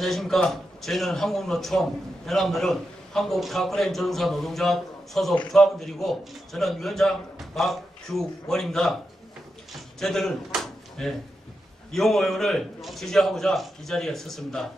네, 안녕하십니까. 저희는 한국노총 연합노련 한국 타크레인 조종사 노동조합 소속 조합원들이고 저는 위원장 박규원입니다. 저희들은 네, 이용호 의원을 지지하고자 이 자리에 섰습니다.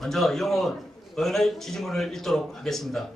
먼저 이용호 의원의 지지문을 읽도록 하겠습니다.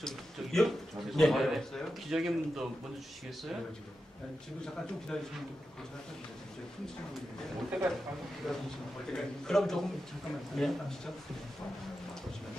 저기 저기 예? 네. 네. 기자님도 먼저 주시겠어요? 아니, 지금 잠깐 좀 기다리시면 올 때까지 그럼 조금 잠깐만 네. 보시면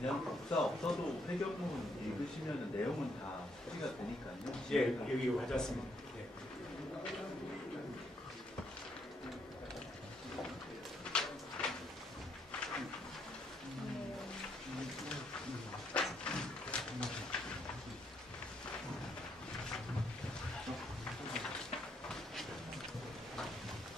그냥 복사 없어도 폐격문 읽으시면 내용은 다 풀이가 되니까요. 예, 여기 가져왔습니다.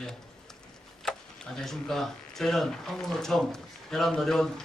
예. 예. 안녕하십니까. 저희는 한국노총 연합노련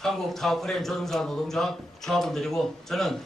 한국타워크레인 조종사 노동조합 조합원들이고 저는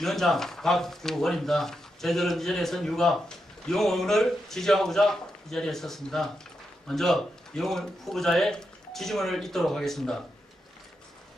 위원장 박규원입니다. 저희들은 이 자리에 선 이유가 이용호 의원을 지지하고자 이 자리에 섰습니다. 먼저 이용호 후보자의 지지문을 읽도록 하겠습니다.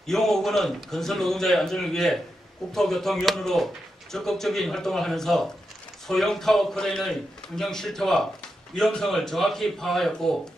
이용호 후보는 건설 노동자의 안전을 위해 국토교통위원으로 적극적인 활동을 하면서 소형 타워 크레인의 운영 실태와 위험성을 정확히 파악하였고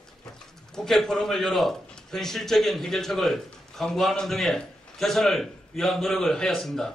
국회 포럼을 열어 현실적인 해결책을 강구하는 등의 개선을 위한 노력을 하였습니다.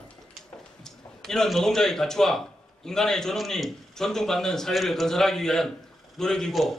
이는 노동자의 가치와 인간의 존엄이 존중받는 사회를 건설하기 위한 노력이고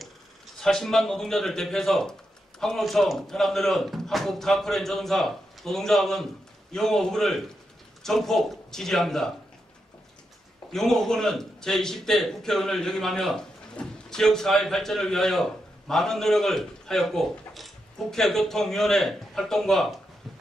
40만 노동자들 대표해서 한국노총 연합노련 한국 타워크레인 조종사 노동조합은 이용호 후보를 전폭 지지합니다. 이용호 후보는 제20대 국회의원을 역임하며 지역사회 발전을 위하여 많은 노력을 하였고 국회 교통위원회 활동과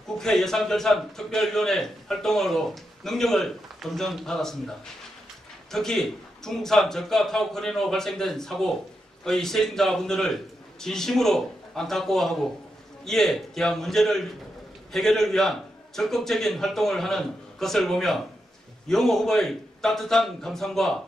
국회 예산결산 특별위원회 활동으로 능력을 검증받았습니다. 특히 중국산 저가 타워 크레인으로 발생된 사고의 세진자분들을 진심으로 안타까워하고 이에 대한 문제를 해결을 위한 적극적인 활동을 하는 것을 보며 영호 후보의 따뜻한 감상과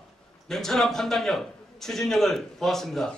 냉철한 판단력, 추진력을 보았습니다.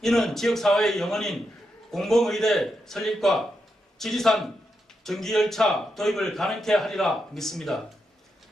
이는 지역사회의 영혼인 공공의대 설립과 지리산 전기열차 도입을 가능케 하리라 믿습니다.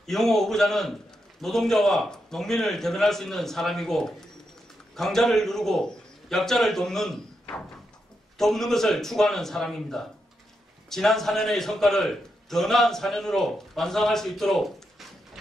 이용호 후보자는 노동자와 농민을 대변할 수 있는 사람이고 강자를 누르고 약자를 돕는 돕는 것을 추구하는 사람입니다. 지난 4년의 성과를 더 나은 4년으로 완성할 수 있도록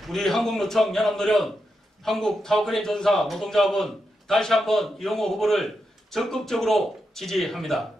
우리 한국노총 연합노련 한국 타워크레인 조종사 노동조합은 다시 한번 이용호 후보를 적극적으로 지지합니다.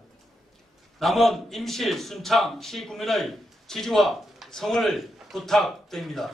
남원, 임실, 순창, 시군민의 지지와 성원을 부탁드립니다.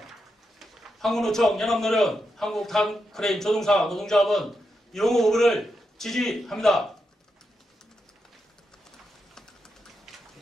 한국노총 연합노련 한국 타워크레인 조종사 노동조합은 이용호 후보를 지지합니다.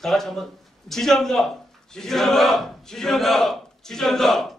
다 같이 한번 지지합니다. 지지합니다. 지지합니다. 지지합니다.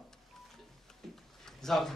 이상.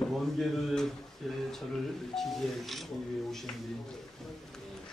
원계를 예, 저를 지지해 오신 우리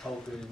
사업부인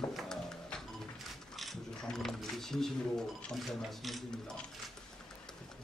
조주 관계분들께 진심으로 감사의 말씀을 드립니다.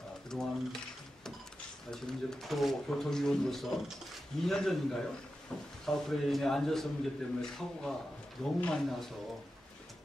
아, 그동안 사실은 이제 교, 교통위원으로서 2년 전인가요? 사업부인의 안전성 문제 때문에 사고가 너무 많이 나서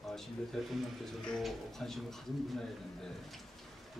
아, 심지어 대통령께서도 관심을 가진 분야였는데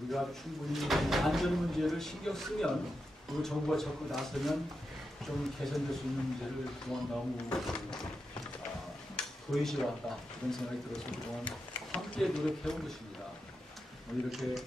우리가 충분히 안전 문제를 신경 쓰면 그리고 정부가 적극 나서면 좀 개선될 수 있는 문제를 그동안 너무 아, 도의시 왔다 그런 생각이 들어서 그동안 함께 노력해온 것입니다. 뭐 이렇게 에,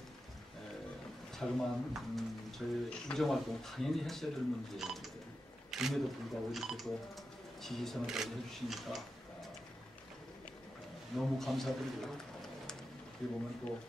자그마한 음, 저희 의정활동 당연히 했어야 될 문제임에도 불구하고 이렇게 또 지지선언까지 해주시니까 아, 어, 너무 감사드리고요. 어, 어떻게 보면 또 어,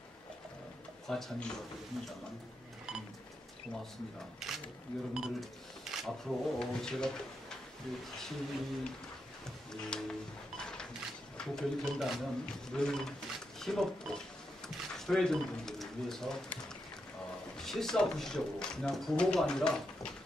과찬이라고 합니다만 음, 고맙습니다. 어, 여러분들 앞으로 어, 제가 그 다시 그, 국회이 된다면 늘 힘없고 소외된 분들을 위해서 어, 실사부시적으로 그냥 부호가 아니라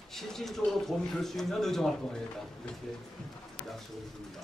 실질적으로 도움이 될 수 있는 의정활동을 하겠다 이렇게 약속을 드립니다.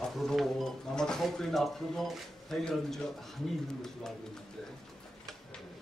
앞으로도 아마 사업부인 앞으로도 해결할 문제가 많이 있는 것으로 알고 있는데 에,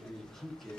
우리 함께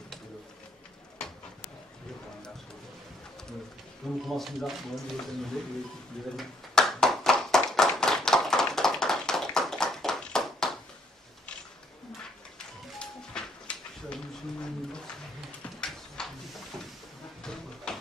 노력하는 약속을 네, 너무 고맙습니다. 했는데 이해가 좀 점심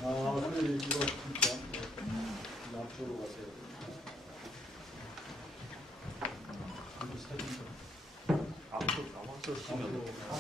아, 그래 이거 진짜 네, 앞쪽으로 가세요. 나와서 앞으로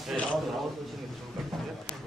네, 나와서 쓰시는 게 좋을 것 같아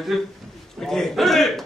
화이팅! 네.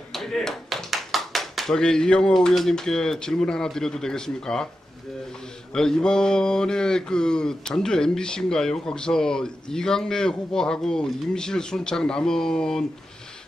저기 이영호 의원님께 질문 하나 드려도 되겠습니까? 네, 어, 이번에 그 전주 MBC인가요? 거기서 이강래 후보하고 임실 순창 남원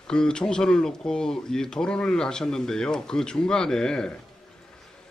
그 총선을 놓고 이 토론을 하셨는데요. 그 중간에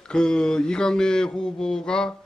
그 이강래 후보가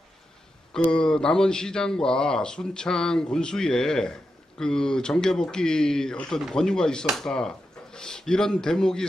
그 남원 시장과 순창 군수에 그 정계 복귀 어떤 권유가 있었다. 이런 대목이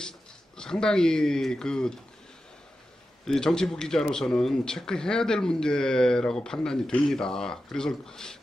상당히 그이 정치부 기자로서는 체크해야 될 문제라고 판단이 됩니다. 그래서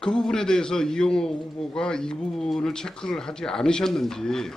그 부분에 대해서 이용호 후보가 이 부분을 체크를 하지 않으셨는지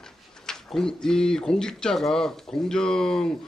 공, 이 공직자가 공정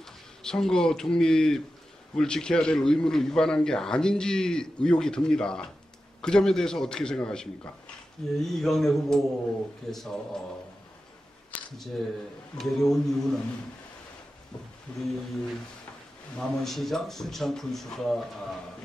선거 중립을 지켜야 될 의무를 위반한 게 아닌지 의혹이 듭니다. 그 점에 대해서 어떻게 생각하십니까? 예, 이강래 후보께서 어, 이제 내려온 이유는 우리 남원시장 순창 군수가 아,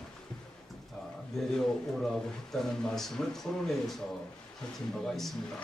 아, 내려오라고 했다는 말씀을 토론회에서 밝힌 바가 있습니다.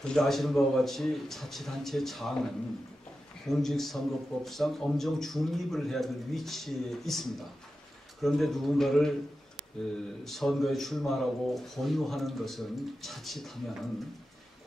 그런데 아시는 바와 같이 자치단체 장은 공직선거법상 엄정 중립을 해야 될 위치에 있습니다. 그런데 누군가를 그 선거에 출마하라고 권유하는 것은 자칫하면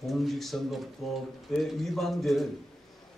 공직선거법에 위반될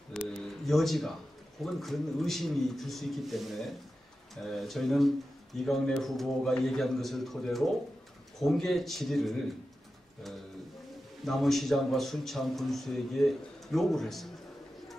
어, 여지가 혹은 그런 의심이 들 수 있기 때문에 에, 저희는 이강래 후보가 얘기한 것을 토대로 공개 질의를 어, 남원 시장과 순창 군수에게 요구를 했습니다.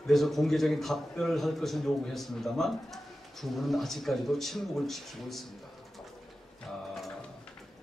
그래서 공개적인 답변을 할 것을 요구했습니다만 두 분은 아직까지도 침묵을 지키고 있습니다.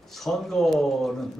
아, 선거는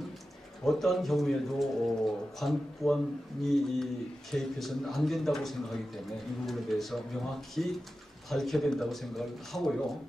어떤 경우에도 어, 관권이 이 개입해서는 안 된다고 생각하기 때문에 이 부분에 대해서 명확히 밝혀야 된다고 생각을 하고요.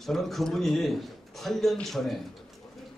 저는 그분이 8년 전에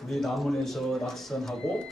우리 남원에서 낙선하고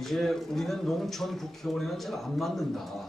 이제 우리는 농촌 국회의원에는 잘 안 맞는다.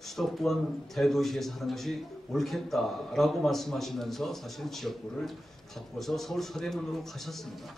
수도권 대도시에서 하는 것이 옳겠다라고 말씀하시면서 사실 지역구를 바꿔서 서울 서대문으로 가셨습니다.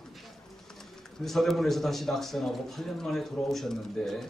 그 서대문에서 다시 낙선하고 8년 만에 돌아오셨는데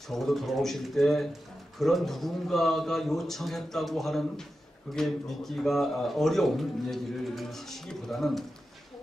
적어도 돌아오실 때 그런 누군가가 요청했다고 하는 그게 믿기가 아, 어려운 얘기를 하시기보다는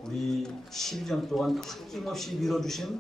우리 12년 동안 아낌없이 밀어주신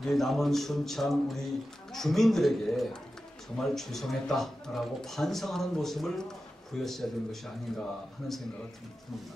우리 남원 순창 우리 주민들에게 정말 죄송했다라고 반성하는 모습을 보였어야 되는 것이 아닌가 하는 생각을 듭니다.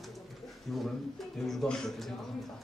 이 부분은 매우 유감스럽게 생각합니다.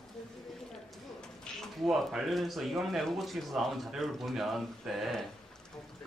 그와 관련해서 이광래 후보 측에서 나온 자료를 보면 그때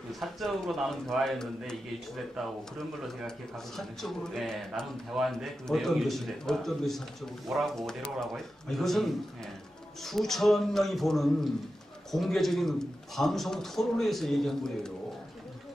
그 사적으로 나눈 대화였는데 이게 유출됐다고 그런 걸로 제가 기억하거든요. 사적으로요? 네, 나눈 대화인데 그 어떤 내용이 것이 유출됐다. 어떤 것이 사적으로? 오라고 내려오라고 했. 아, 이것은 네. 수천 명이 보는 공개적인 방송 토론회에서 얘기한 거예요.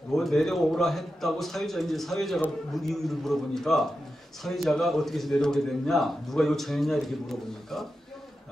너 내려오라 했다고 사회자 이제 사회자가 물- 이유를 물어보니까 사회자가 어떻게 해서 내려오게 됐냐, 누가 요청했냐 이렇게 물어보니까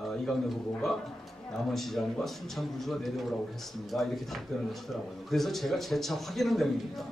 아, 이강래 후보가 남원시장과 순창군수가 내려오라고 했습니다. 이렇게 답변을 하더라고요. 그래서 제가 재차 확인한 내용입니다.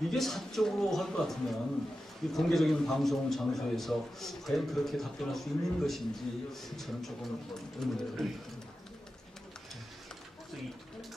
이게 사적으로 할 것 같으면 이 공개적인 방송 장소에서 과연 그렇게 답변할 수 있는 것인지 저는 조금 의문이 듭니다.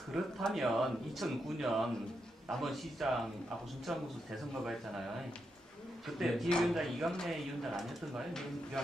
그렇다면 2009년 남원시장하고 순창구수 대선거가 했잖아요. 그때 네. 기획위원장 이강래 위원장 아니었던가요?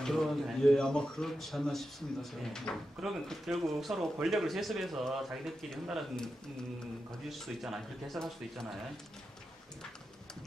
그런. 예 아마 그렇지 않나 싶습니다. 제가. 네. 그러면 그 결국 서로 권력을 세습해서 자기들끼리 한다는 음, 것일 수도 있잖아요. 그렇게 해석할 수도 있잖아요.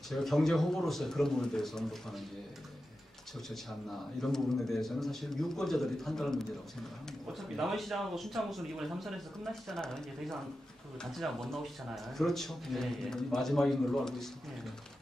제가 경제 후보로서 그런 부분에 대해서 언급하는 게 적절치 않나 이런 부분에 대해서는 사실 유권자들이 판단할 문제라고 생각합니다. 어차피 남원 시장하고 순창구수는 이번에 3선에서 끝나시잖아요. 이제 더 이상 그 단체장 못 나오시잖아요. 그렇죠. 예, 네, 예. 마지막인 걸로 알고 있습니다.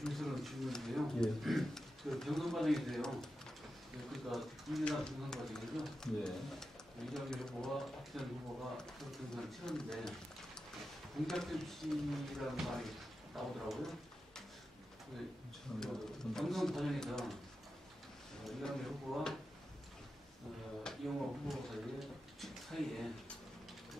예. 조심스러운 질문인데요. 예, 그 경선 과정인데요. 네, 그러니까 국민의당 경선 과정이죠. 예. 이낙연 후보와 박지원 후보가 서로 경선을 치렀는데 공작 정치라는 말이 나오더라고요. 그뭐그 경선 과정에서 어, 이낙연 후보와 어, 이용호 후보 사이에 사이에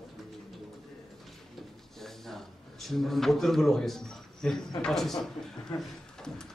어떤 그 있나 질문은 못 들은 걸로 하겠습니다. 예, 마치겠습니다.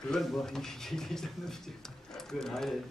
그건 뭐 얘기하지 않는 문제. 그 나의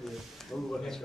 언급을 했죠.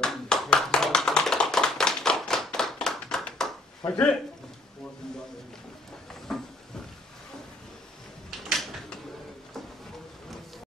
파이팅! 고맙습니다.